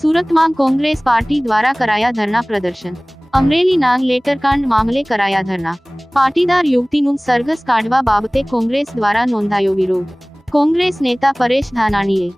સુરતમાં કોંગ્રેસ પાર્ટી દ્વારા કરાયા ધરના પ્રદર્શન. અમરેલીના લેટરકાંડ મામલે કરાયા ધરના પાટીદાર યુવતીનું સરઘસ કાઢવા બાબતે કોંગ્રેસ દ્વારા નોંધાયો વિરોધ. કોંગ્રેસ નેતા પરેશ ધાનાણીએ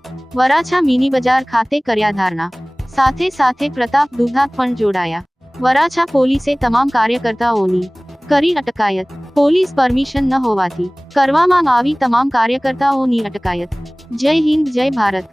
વરાછા મિની બજાર ખાતે કર્યા ધારણા. સાથે સાથે પ્રતાપ દુધા પણ જોડાયા. વરાછા પોલીસે તમામ કાર્યકર્તાઓની કરી અટકાયત. પોલીસ પરમિશન ન હોવાથી કરવામાં આવી તમામ કાર્યકર્તાઓની અટકાયત. જય હિન્દ, જય ભારત.